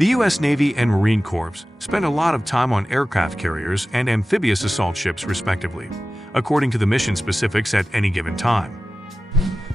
The U.S. Navy and Marine Corps spend a lot of time on aircraft carriers and amphibious assault ships, respectively, according to the mission specifics at any given time.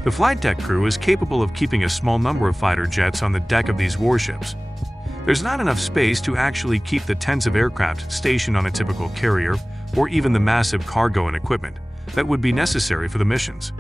The flight deck crew is capable of keeping a small number of fighter jets on the deck of these warships. There's not enough space to actually keep the tens of aircraft stationed on a typical carrier or even the massive cargo and equipment that would be necessary for the missions.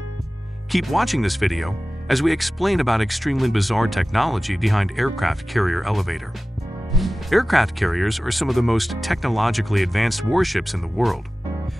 Keep watching this video as we explain about extremely bizarre technology behind aircraft carrier elevator. Aircraft carriers are some of the most technologically advanced warships in the world.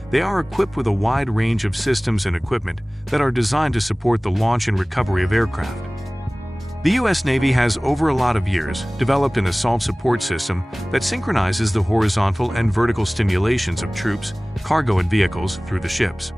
They are equipped with a wide range of systems and equipment that are designed to support the launch and recovery of aircraft. The U.S. Navy has over a lot of years developed an assault support system that synchronizes the horizontal and vertical stimulations of troops, cargo, and vehicles through the ships.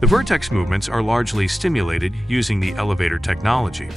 The vertex movements are largely stimulated using the elevator technology.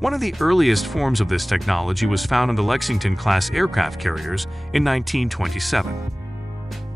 One of the earliest forms of this technology was found in the Lexington-class aircraft carriers in 1927.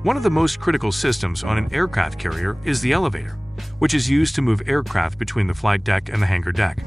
One of the most critical systems on an aircraft carrier is the elevator, which is used to move aircraft between the flight deck and the hangar deck.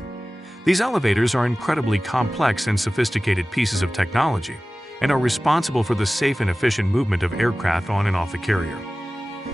These elevators are incredibly complex and sophisticated pieces of technology and are responsible for the safe and efficient movement of aircraft on and off the carrier.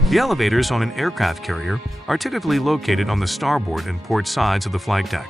The elevators on an aircraft carrier are typically located on the starboard and port sides of the flight deck.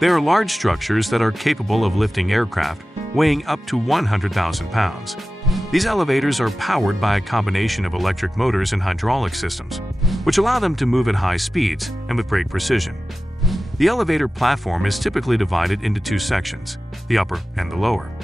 They are large structures that are capable of lifting aircraft weighing up to 100,000 pounds. These elevators are powered by a combination of electric motors and hydraulic systems, which allow them to move at high speeds and with great precision. The elevator platform is typically divided into two sections, the upper and the lower.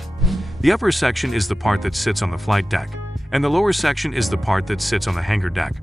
The upper section is the part that sits on the flight deck, and the lower section is the part that sits on the hangar deck.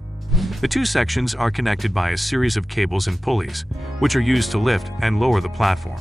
The two sections are connected by a series of cables and pulleys, which are used to lift and lower the platform.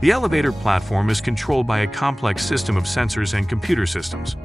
The elevator platform is controlled by a complex system of sensors and computer systems.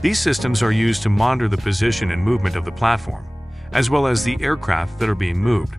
These systems are used to monitor the position and movement of the platform, as well as the aircraft that are being moved.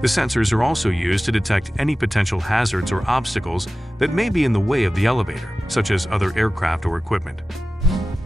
The sensors are also used to detect any potential hazards or obstacles that may be in the way of the elevator, such as other aircraft or equipment.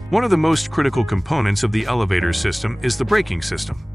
One of the most critical components of the elevator system is the braking system.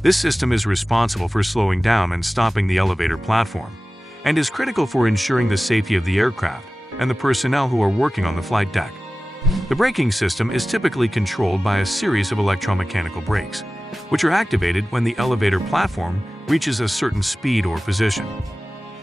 This system is responsible for slowing down and stopping the elevator platform, and is critical for ensuring the safety of the aircraft and the personnel who are working on the flight deck. The braking system is typically controlled by a series of electromechanical brakes, which are activated when the elevator platform reaches a certain speed or position.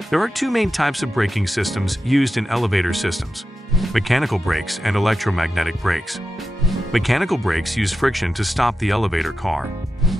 There are two main types of braking systems used in elevator systems, mechanical brakes and electromagnetic brakes. Mechanical brakes use friction to stop the elevator car,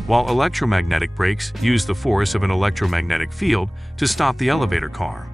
while electromagnetic brakes use the force of an electromagnetic field to stop the elevator car.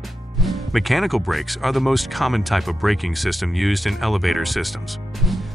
Mechanical brakes are the most common type of braking system used in elevator systems.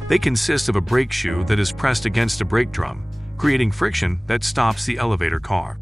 They consist of a brake shoe that is pressed against a brake drum, creating friction that stops the elevator car.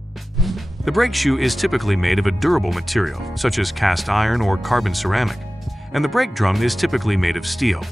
The brake shoe is typically made of a durable material, such as cast iron or carbon ceramic, and the brake drum is typically made of steel.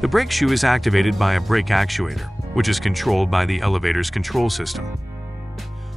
The brake shoe is activated by a brake actuator, which is controlled by the elevator's control system.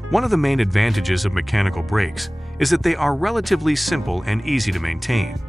One of the main advantages of mechanical brakes is that they are relatively simple and easy to maintain.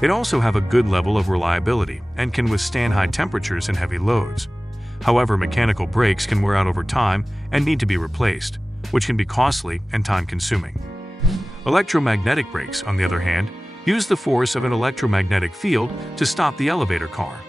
They also have a good level of reliability and can withstand high temperatures and heavy loads. However, mechanical brakes can wear out over time and need to be replaced, which can be costly and time-consuming. Electromagnetic brakes, on the other hand, use the force of an electromagnetic field to stop the elevator car.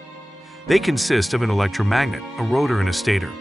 They consist of an electromagnet, a rotor, and a stator.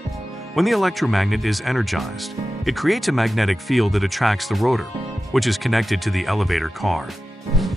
When the electromagnet is energized, it creates a magnetic field that attracts the rotor, which is connected to the elevator car.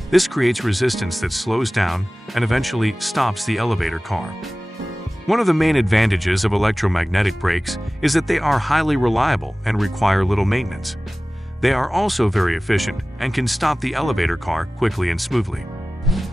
This creates resistance that slows down and eventually stops the elevator car. One of the main advantages of electromagnetic brakes is that they are highly reliable and require little maintenance. They are also very efficient and can stop the elevator car quickly and smoothly.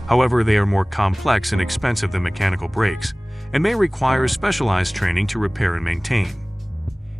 However, they are more complex and expensive than mechanical brakes and may require specialized training to repair and maintain.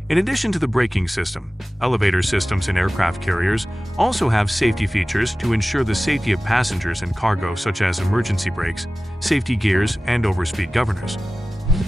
In addition to the braking system, elevator systems and aircraft carriers also have safety features to ensure the safety of passengers and cargo such as emergency brakes, safety gears, and overspeed governors.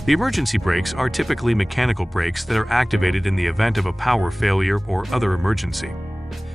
The emergency brakes are typically mechanical brakes that are activated in the event of a power failure or other emergency.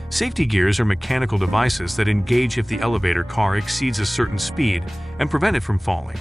Safety gears are mechanical devices that engage if the elevator car exceeds a certain speed and prevent it from falling.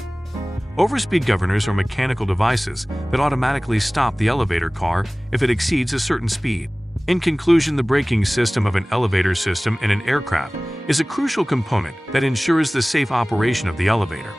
Overspeed governors are mechanical devices that automatically stop the elevator car if it exceeds a certain speed. In conclusion, the braking system of an elevator system in an aircraft is a crucial component that ensures the safe operation of the elevator.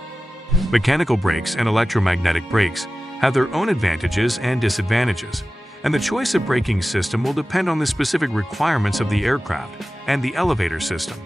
Mechanical brakes and electromagnetic brakes have their own advantages and disadvantages, and the choice of braking system will depend on the specific requirements of the aircraft and the elevator system.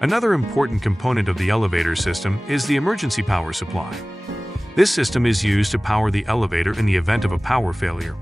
Another important component of the elevator system is the emergency power supply. This system is used to power the elevator in the event of a power failure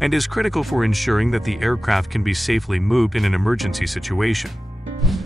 and is critical for ensuring that the aircraft can be safely moved in an emergency situation.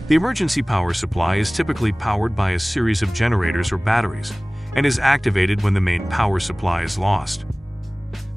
The emergency power supply is typically powered by a series of generators or batteries and is activated when the main power supply is lost.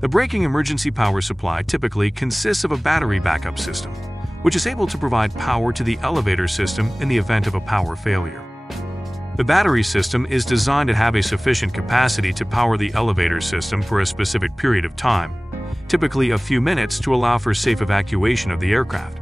The braking emergency power supply typically consists of a battery backup system, which is able to provide power to the elevator system in the event of a power failure. The battery system is designed to have a sufficient capacity to power the elevator system for a specific period of time, typically a few minutes to allow for safe evacuation of the aircraft.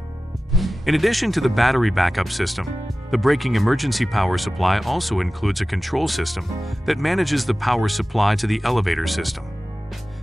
In addition to the battery backup system, the braking emergency power supply also includes a control system that manages the power supply to the elevator system.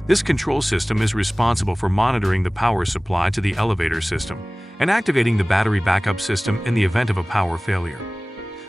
This control system is responsible for monitoring the power supply to the elevator system and activating the battery backup system in the event of a power failure.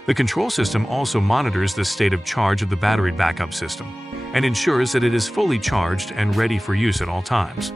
The control system also monitors the state of charge of the battery backup system and ensures that it is fully charged and ready for use at all times.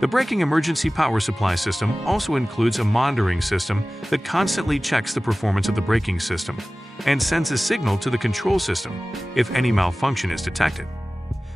The braking emergency power supply system also includes a monitoring system that constantly checks the performance of the braking system and sends a signal to the control system if any malfunction is detected.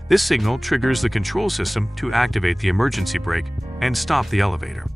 This signal triggers the control system to activate the emergency brake and stop the elevator.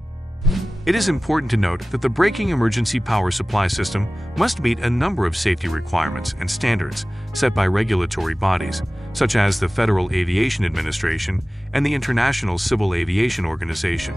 It is important to note that the braking emergency power supply system must meet a number of safety requirements and standards set by regulatory bodies, such as the Federal Aviation Administration and the International Civil Aviation Organization.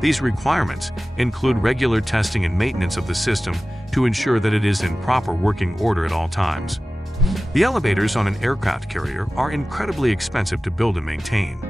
These requirements include regular testing and maintenance of the system to ensure that it is in proper working order at all times. The elevators on an aircraft carrier are incredibly expensive to build and maintain.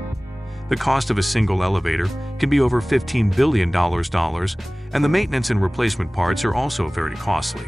The cost of a single elevator can be over $15 billion, and the maintenance and replacement parts are also very costly.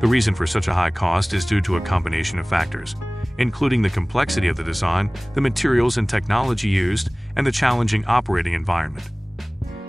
The reason for such a high cost is due to a combination of factors, including the complexity of the design, the materials and technology used, and the challenging operating environment.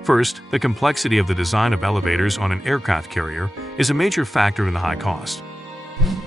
First, the complexity of the design of elevators on an aircraft carrier is a major factor in the high cost.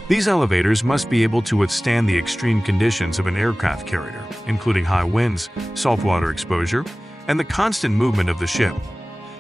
These elevators must be able to withstand the extreme conditions of an aircraft carrier, including high winds, saltwater exposure, and the constant movement of the ship.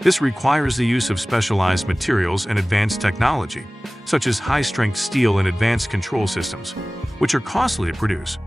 This requires the use of specialized materials and advanced technology, such as high-strength steel and advanced control systems, which are costly to produce.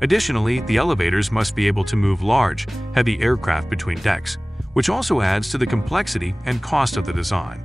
Additionally, the elevators must be able to move large, heavy aircraft between decks, which also adds to the complexity and cost of the design.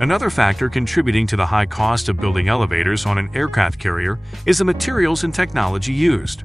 Another factor contributing to the high cost of building elevators on an aircraft carrier is the materials and technology used.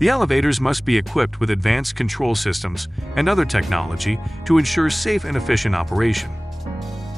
The elevators must be equipped with advanced control systems and other technology to ensure safe and efficient operation.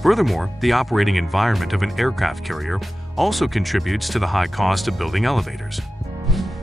Furthermore, the operating environment of an aircraft carrier also contributes to the high cost of building elevators.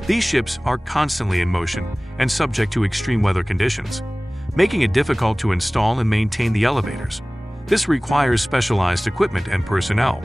These ships are constantly in motion and subject to extreme weather conditions, making it difficult to install and maintain the elevators. This requires specialized equipment and personnel,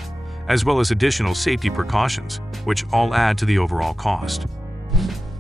as well as additional safety precautions, which all add to the overall cost.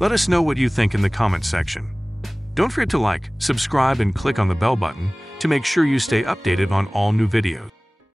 Let us know what you think in the comments section. Don't forget to like, subscribe, and click on the bell button to make sure you stay updated on all new videos.